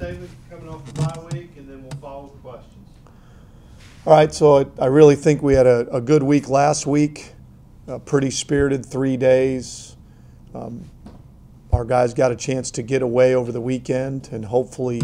Coming off the bye week, and then we'll follow with questions. All right, so I, I really think we had a, a good week last week, a pretty spirited three days. Um, our guys got a chance to get away over the weekend and hopefully,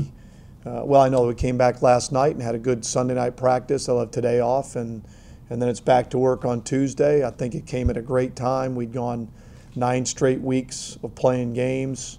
uh, well, I know we came back last night and had a good Sunday night practice. They'll have today off and, and then it's back to work on Tuesday. I think it came at a great time. We'd gone nine straight weeks of playing games.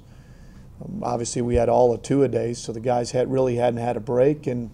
Obviously, we had all of two a days, so the guys had really hadn't had a break. And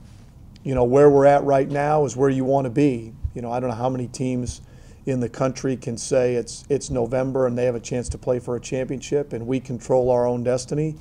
you know where we're at right now is where you want to be. You know, I don't know how many teams in the country can say it's it's November and they have a chance to play for a championship, and we control our own destiny,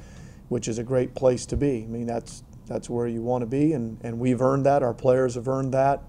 which is a great place to be. I mean, that's that's where you want to be, and and we've earned that. Our players have earned that,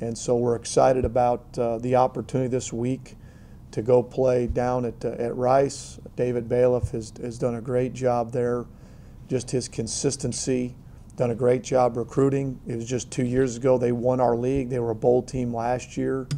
and so we're excited about uh, the opportunity this week to go play down at, uh, at Rice. David Bailiff has, has done a great job there. Just his consistency, done a great job recruiting. It was just two years ago they won our league. They were a bowl team last year.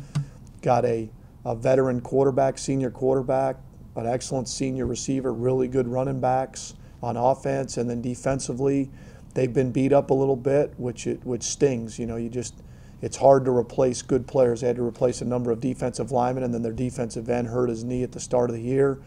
Got a, a veteran quarterback, senior quarterback, an excellent senior receiver, really good running backs on offense, and then defensively, they've been beat up a little bit, which it which stings. You know, you just it's hard to replace good players. They had to replace a number of defensive linemen, and then their defensive end hurt his knee at the start of the year.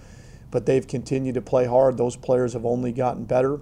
But they've continued to play hard. Those players have only gotten better.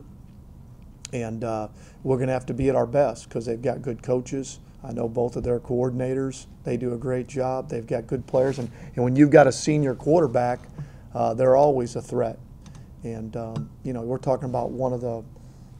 And uh, we're going to have to be at our best because they've got good coaches. I know both of their coordinators. They do a great job. They've got good players. And, and when you've got a senior quarterback, uh, they're always a threat. And, um, you know, we're talking about one of the,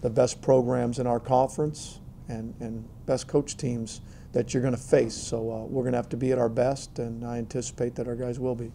the best programs in our conference and, and best coach teams that you're going to face. So uh, we're going to have to be at our best, and I anticipate that our guys will be.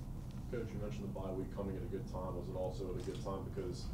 Coach, you mentioned the bye week coming at a good time. Was it also at a good time because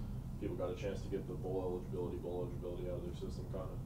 people got a chance to get the bowl eligibility, bowl eligibility out of their system, kind of?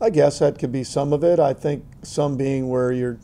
I guess that could be some of it. I think some being where you're,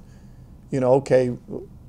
you know, okay,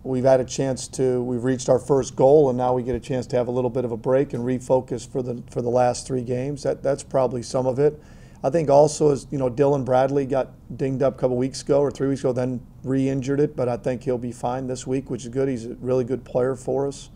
we've had a chance to, we've reached our first goal, and now we get a chance to have a little bit of a break and refocus for the for the last three games. That that's probably some of it. I think also as you know, Dylan Bradley got dinged up a couple weeks ago or three weeks ago, then re-injured it, but I think he'll be fine this week, which is good. He's a really good player for us.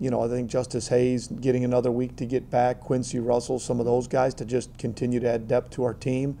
You know, I think Justice Hayes getting another week to get back, Quincy Russell, some of those guys to just continue to add depth to our team.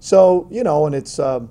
So you know, and it's um,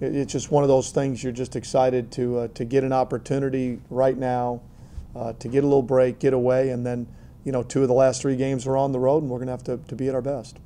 it's just one of those things. You're just excited to uh, to get an opportunity right now, uh, to get a little break, get away, and then you know, two of the last three games are on the road, and we're going to have to, to be at our best.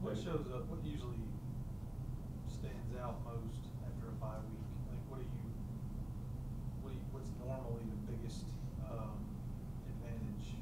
What shows up? What usually stands out most after a bye week? Like, what do you, what do you, what's normally the biggest um, advantage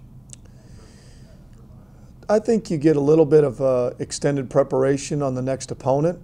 after, after? I think you get a little bit of uh, extended preparation on the next opponent.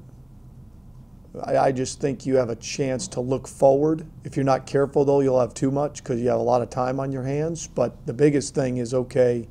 I, I just think you have a chance to look forward. If you're not careful, though, you'll have too much because you have a lot of time on your hands. But the biggest thing is okay,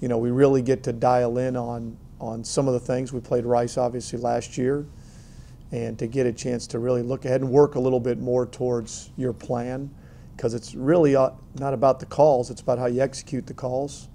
you know, we really get to dial in on, on some of the things. We played Rice, obviously, last year. And to get a chance to really look ahead and work a little bit more towards your plan because it's really uh, not about the calls, it's about how you execute the calls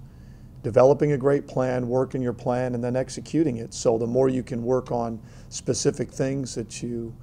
developing a great plan, working your plan, and then executing it. So the more you can work on specific things that you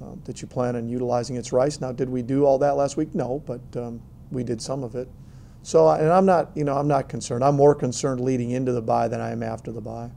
um, that you plan on utilizing its rice. Now, did we do all that last week? No, but um, we did some of it. So, and I'm not, you know, I'm not concerned. I'm more concerned leading into the bye than I am after the bye.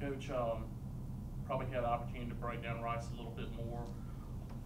Coach, um, probably had the opportunity to break down Rice a little bit more.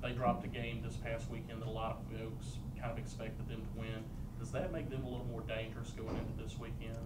They dropped a game this past weekend that a lot of folks kind of expected them to win. Does that make them a little more dangerous going into this weekend?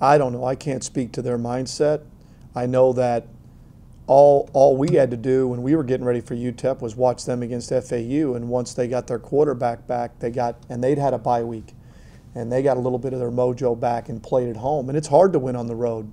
I don't know. I can't speak to their mindset. I know that all all we had to do when we were getting ready for UTEP was watch them against FAU, and once they got their quarterback back, they got and they'd had a bye week, and they got a little bit of their mojo back and played at home, and it's hard to win on the road,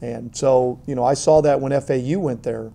and so you know I saw that when FAU went there,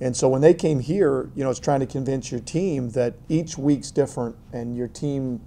and so when they came here, you know it's trying to convince your team that each week's different, and your team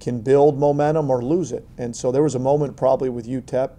can build momentum or lose it, and so there was a moment probably with UTEP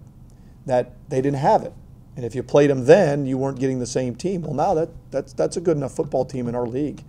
that they didn't have it and if you played them then, you weren't getting the same team. Well, now that, that's, that's a good enough football team in our league.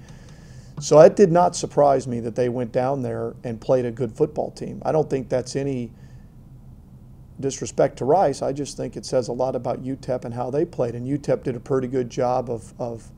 So it did not surprise me that they went down there and played a good football team. I don't think that's any disrespect to Rice. I just think it says a lot about UTEP and how they played. And UTEP did a pretty good job of, of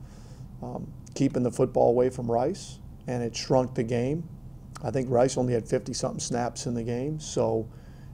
um, keeping the football away from Rice, and it shrunk the game. I think Rice only had 50 something snaps in the game. So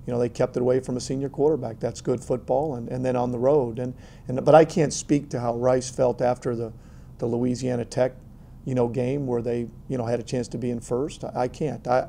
you know, they kept it away from a senior quarterback. That's good football, and, and then on the road. And, and but I can't speak to how Rice felt after the, the Louisiana Tech, you know, game where they, you know, had a chance to be in first. I, I can't. I,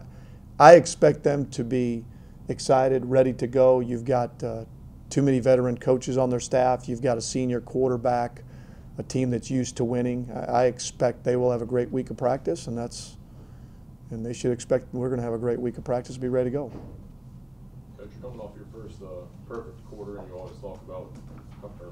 I expect them to be excited, ready to go. You've got uh, too many veteran coaches on their staff. You've got a senior quarterback, a team that's used to winning. I, I expect they will have a great week of practice, and that's, and they should expect we're going to have a great week of practice, be ready to go. Coach, you're coming off your first uh, perfect quarter, and you always talk about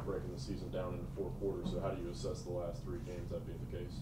breaking the season down into four quarters. So how do you assess the last three games, that being the case?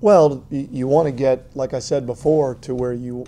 Well, you, you want to get, like I said before, to where you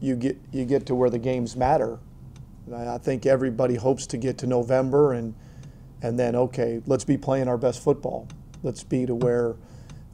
you get you get to where the games matter. And I I think everybody hopes to get to November and and then okay, let's be playing our best football. Let's be to where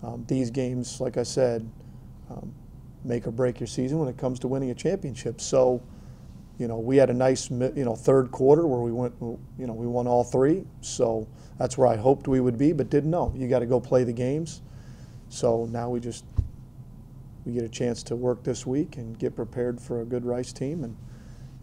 um, these games, like I said, um, make or break your season when it comes to winning a championship. So, you know, we had a nice you know third quarter where we went you know we won all three. So that's where I hoped we would be, but didn't know. You got to go play the games. So now we just we get a chance to work this week and get prepared for a good Rice team, and,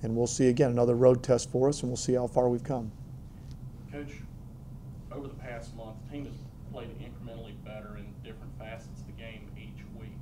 and we'll see again another road test for us, and we'll see how far we've come. Coach, over the past month, the team has played incrementally better different facets of the game each week.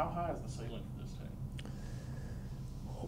How high is the ceiling for this team?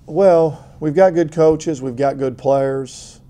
Well, we've got good coaches, we've got good players,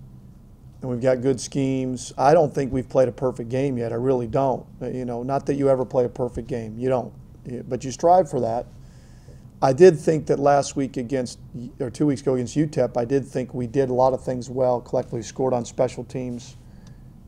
and we've got good schemes. I don't think we've played a perfect game yet. I really don't. Uh, you know, not that you ever play a perfect game. You don't, but you strive for that. I did think that last week against, or two weeks ago against UTEP, I did think we did a lot of things well. Collectively scored on special teams.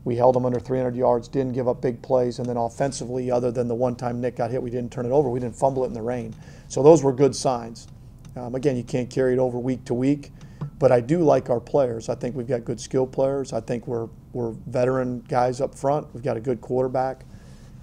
We held them under 300 yards, didn't give up big plays, and then offensively, other than the one time Nick got hit, we didn't turn it over. We didn't fumble it in the rain. So those were good signs. Um, again, you can't carry it over week to week, but I do like our players. I think we've got good skill players. I think we're we're veteran guys up front. We've got a good quarterback.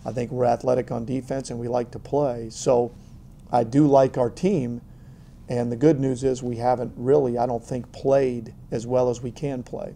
I think we're athletic on defense, and we like to play. So I do like our team. And the good news is we haven't really, I don't think, played as well as we can play.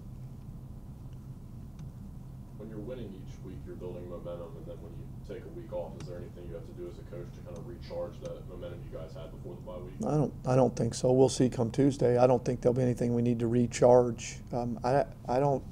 When you're winning each week, you're building momentum, and then when you take a week off, is there anything you have to do as a coach to kind of recharge that momentum you guys had before the bye week? I don't. I don't think so. We'll see come Tuesday. I don't think there'll be anything we need to recharge. Um, I. I don't.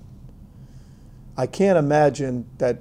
I can't imagine that,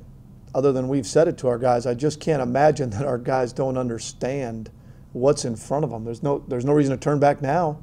other than we've said it to our guys. I just can't imagine that our guys don't understand what's in front of them. There's no. There's no reason to turn back now.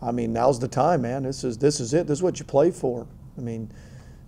I mean, now's the time, man. This is this is it. This is what you play for. I mean,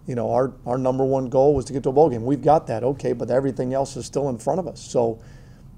you know, our our number one goal was to get to a bowl game. We've got that, okay, but everything else is still in front of us. So.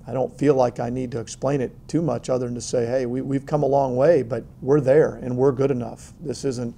I don't feel like I need to explain it too much other than to say, hey, we, we've come a long way, but we're there and we're good enough. This isn't,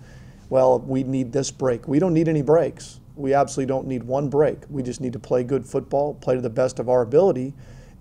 well, we need this break. We don't need any breaks. We absolutely don't need one break. We just need to play good football, play to the best of our ability,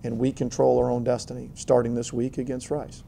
and we control our own destiny starting this week against Rice.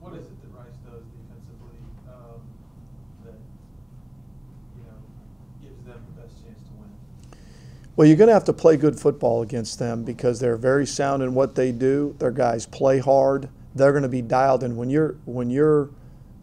What is it that Rice does defensively, um, that, you know, gives them the best chance to win? Well, you're going to have to play good football against them because they're very sound in what they do. Their guys play hard. They're going to be dialed in. When you're when you're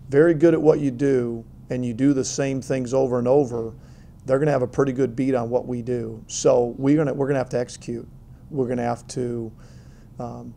very good at what you do and you do the same things over and over, they're going to have a pretty good beat on what we do. So we're going to we're going to have to execute. We're going to have to. Um,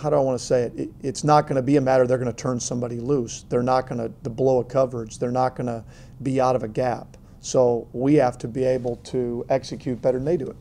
how do I want to say it? it it's not going to be a matter they're going to turn somebody loose. They're not going to, to blow a coverage. They're not going to be out of a gap. So we have to be able to execute better than they do it.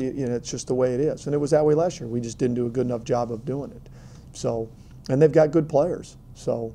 You know, it's just the way it is, and it was that way last year. We just didn't do a good enough job of doing it. So, and they've got good players. So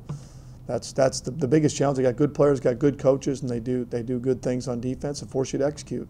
that's that's the, the biggest challenge. They got good players, got good coaches, and they do they do good things on defense and force you to execute.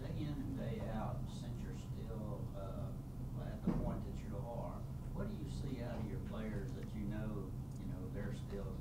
Day in and day out, since you're still uh, at the point that you are, what do you see out of your players that you know, you know, they're still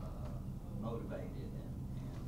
uh, motivated and, and,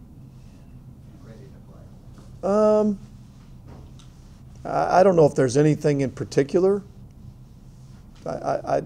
and ready to play? Um, I, don't know if there's anything in particular. I, I, I,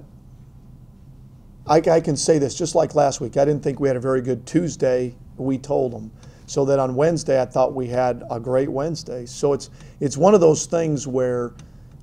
I, I can say this just like last week. I didn't think we had a very good Tuesday. We told them so that on Wednesday I thought we had a great Wednesday. So it's it's one of those things where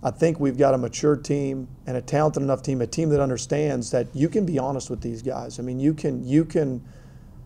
I think we've got a mature team and a talented enough team, a team that understands that you can be honest with these guys. I mean, you can you can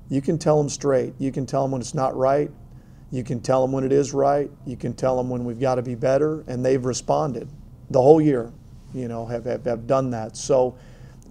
you can tell them straight. You can tell them when it's not right. You can tell them when it is right. You can tell them when we've got to be better, and they've responded the whole year. you know, have, have, have done that. So,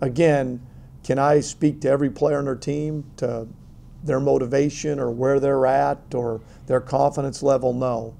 again, can I speak to every player on their team to their motivation or where they're at or their confidence level? No.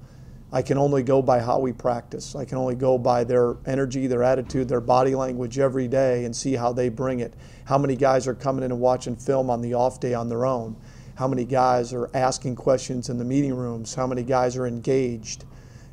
I can only go by how we practice. I can only go by their energy, their attitude, their body language every day and see how they bring it. How many guys are coming in and watching film on the off day on their own? How many guys are asking questions in the meeting rooms? How many guys are engaged?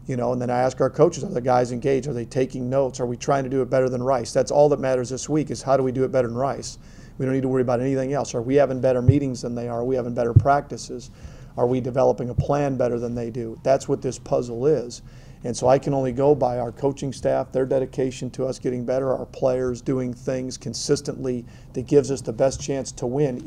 You know, and then I ask our coaches, are the guys engaged? Are they taking notes? Are we trying to do it better than Rice? That's all that matters this week is how do we do it better than Rice? We don't need to worry about anything else. Are we having better meetings than they are? Are we having better practices? Are we developing a plan better than they do? That's what this puzzle is. And so I can only go by our coaching staff, their dedication to us getting better, our players doing things consistently that gives us the best chance to win,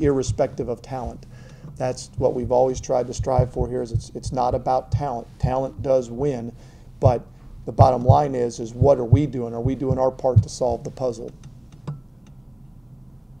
irrespective of talent. That's what we've always tried to strive for here. Is it's it's not about talent. Talent does win, but the bottom line is is what are we doing? Are we doing our part to solve the puzzle?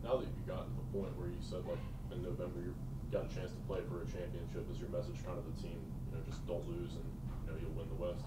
Now that you've gotten to the point where you said like in November you got a chance to play for a championship, is your message kind of the team, you know, just don't lose and you know you'll win the West?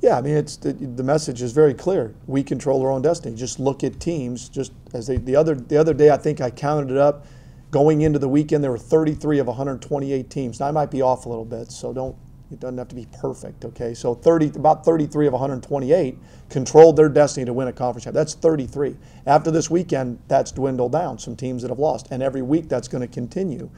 Yeah, I mean, it's the, the message is very clear. We control our own destiny. Just look at teams. Just as they, the other the other day, I think I counted it up. Going into the weekend, there were 33 of 128 teams. Now I might be off a little bit, so don't. It doesn't have to be perfect, okay? So 30, about 33 of 128 controlled their destiny to win a conference championship. That's 33. After this weekend, that's dwindled down. Some teams that have lost, and every week that's going to continue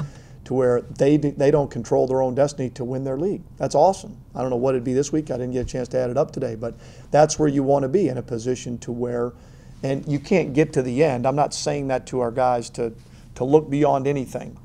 to where they they don't control their own destiny to win their league. That's awesome. I don't know what it'd be this week. I didn't get a chance to add it up today, but that's where you want to be in a position to where, and you can't get to the end. I'm not saying that to our guys to to look beyond anything.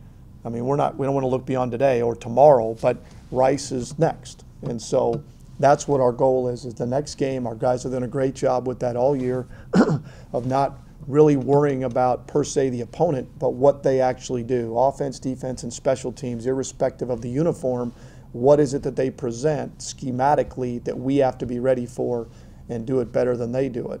I mean, we're not we don't want to look beyond today or tomorrow, but Rice is next, and so that's what our goal is. Is the next game. Our guys have done a great job with that all year, of not really worrying about per se the opponent, but what they actually do. Offense, defense, and special teams, irrespective of the uniform, what is it that they present schematically that we have to be ready for and do it better than they do it.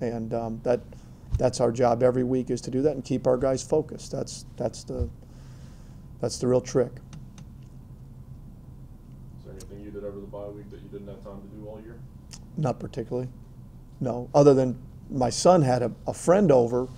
And um, that that's our job every week is to do that and keep our guys focused. That's that's the that's the real trick. Is there anything you did over the bye week that you didn't have time to do all year? Not particularly. No, other than my son had a, a friend over,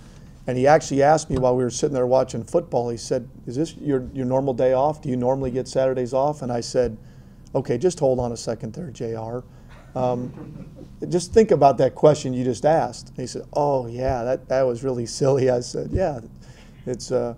and he actually asked me while we were sitting there watching football. He said, "Is this your your normal day off? Do you normally get Saturdays off?" And I said, "Okay, just hold on a second there, Jr. Um, just think about that question you just asked." And he said, "Oh yeah, that that was really silly." I said, "Yeah, it's uh,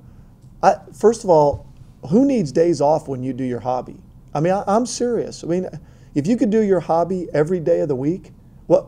I, first of all, who needs days off when you do your hobby? I mean, I, I'm serious. I mean, if you could do your hobby every day of the week, what?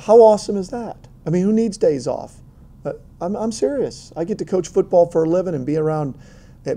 How awesome is that? I mean, who needs days off? Uh, I'm, I'm serious. I get to coach football for a living and be around,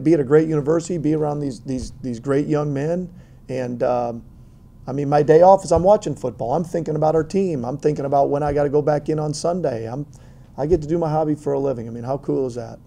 be at a great university, be around these these these great young men, and um, I mean, my day off is I'm watching football. I'm thinking about our team. I'm thinking about when I got to go back in on Sunday. I'm, I get to do my hobby for a living. I mean, how cool is that?